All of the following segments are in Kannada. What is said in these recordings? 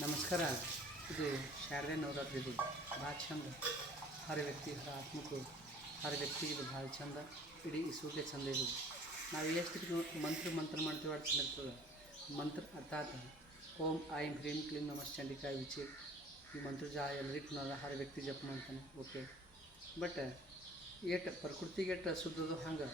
ನಮಸ್ಕಾರ. ಇದು ಶಾರದೆ ನವರಾತ್ರಿ ಇದು ಭಾಳ ಚಂದ. ಹರ ವ್ಯಕ್ತಿ ಹರ ಆತ್ಮಕ್ಕೂ ಹರ ವ್ಯಕ್ತಿಗೆ ಇದು ಭಾಳ ಚಂದ. ಇಡೀ ಇಸುಗೆ ಚಂದ ಇದು. ನಾವು ಎಷ್ಟು ಮಂತ್ರ ಮಂತ್ರ ಮಾಡ್ತೀವಿ ಅಷ್ಟು ಚಂದ ಇರ್ತದೆ. ಮಂತ್ರ ಅರ್ಥಾತ್ ಓಂ ಐಂ ಹ್ರೀಂ ಕ್ಲೀಂ ನಮಸ್ ಚಂಡಿಕಾಯಿ ವಿಚಿ ಈ ಮಂತ್ರ ಜಾ ಎಲ್ಲರಿಗೂ ನಾವು ಹರ ವ್ಯಕ್ತಿ ಜಪ ಮಾಡ್ತಾನೆ. ಓಕೆ. ಬಟ್ ಏಟ್ ಪ್ರಕೃತಿಗೆ ಎಷ್ಟು ಶುದ್ಧದು ಹಂಗೆ.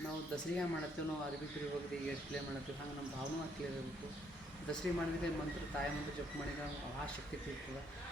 ನಾವು ದಸರಿ ಮಾಡತ್ತೇವೆ ನಾವು ಅರ್ಬಿ ಪಿರಿ ಹೋಗ್ರಿ, ಏಟ್ ಪ್ಲೇ ಮಾಡತ್ತೇವೆ ಹಂಗೆ ನಮ್ಮ ಭಾವನೂ ಕ್ಲಿಯರ್ ಇರಬೇಕು ದಸರಿ ಮಾಡಿದ್ರೆ ಮಂತ್ರ ತಾಯ ಮಂತ್ರ ಜಪ ಮಾಡಿದ ಆ ಶಕ್ತಿ ತಿಳ್ತದೆ.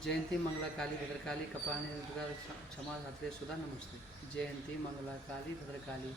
ಜಯಂತಿ, ಮಂಗಳ ಕಾಲಿ ಭದ್ರಕಾಲಿ ಕಪಾಲಿನಿ ದುರ್ಗಾ ಕ್ಷ- ಕ್ಷಮಾ ಸುಧಾ ನಮಸ್ತೆ. ಜಯಂತಿ, ಮಂಗಳ ಕಾಲಿ ಭದ್ರಕಾಲಿ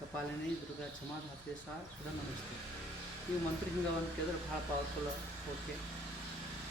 ಕಪಾಲಿನಿ ದುರ್ಗಾ ಕ್ಷಮಾ ಧಾತ್ರೆ ಸಹ ಸುಧಾ ನಮಸ್ತೆ. ಈ ಮಂತ್ರ ಹಿಂಗೆ ಒಂದು ಕೇಳಿದ್ರೆ ಭಾಳ ಪವರ್ಫುಲ್ ಓಕೆ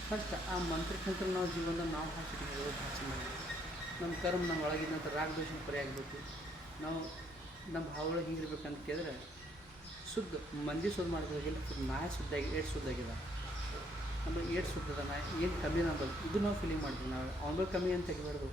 ಫಸ್ಟ್ ಆ ಮಂತ್ರಕ್ಕಿಂತ ನಾವು ಜೀವನ ನಾವು ಹಾಕಿಟ್ಟಿರೋದು ಭಾಳ ನಮ್ಮ ಕರ್ಮ ನಮ್ಮ ಒಳಗಿದ್ದಂಥ ರಾಗ ದೋಷ ಪರಿಯಾಗಬೇಕು ನಾವು ನಮ್ಮ ಭಾವಗಳು ಹಿಂಗಿರ್ಬೇಕಂತ ಕೇಳಿದ್ರೆ ಶುದ್ಧ, ಮಂದಿ ಶುದ್ಧ ಮಾಡಿದಾಗಿಲ್ಲ ನಾಯಿ ಶುದ್ಧ ಆಗಿ ಏಟ್ ಶುದ್ಧ ಆಗಿದೆ. ನಮ್ಮಲ್ಲಿ ಏಟ್ ಶುದ್ಧ ಅದ ನಾ ಏನು ಕಮ್ಮಿ ನಂಬಲ್ಲಿ ಇದು ನಾವು ಫೀಲಿಂಗ್ ಮಾಡ್ತೀವಿ. ನಾವು ಅವನ ಕಮ್ಮಿ ಅಂತ ತೆಗಿಬಾರ್ದು.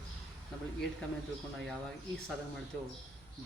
ನಮ್ಮಲ್ಲಿ ಏಟ್ ಕಮ್ಮಿ ಅಂತ ತಿಳ್ಕೊಂಡು ನಾವು ಯಾವಾಗ ಈ ಸಾಧನೆ ಮಾಡ್ತೇವೆ,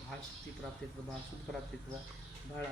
ಭಾಳ ಶಕ್ತಿ ಪ್ರಾಪ್ತಿ ಆಗ್ತದೆ ಭಾಳ ಶುದ್ಧ ಪ್ರಾಪ್ತಿ ಆಗ್ತದೆ ಭಾಳ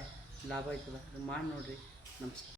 ಲಾಭ ಆಯ್ತದೆ ಮಾಡಿ ನೋಡಿರಿ. ನಮಸ್ಕಾರ.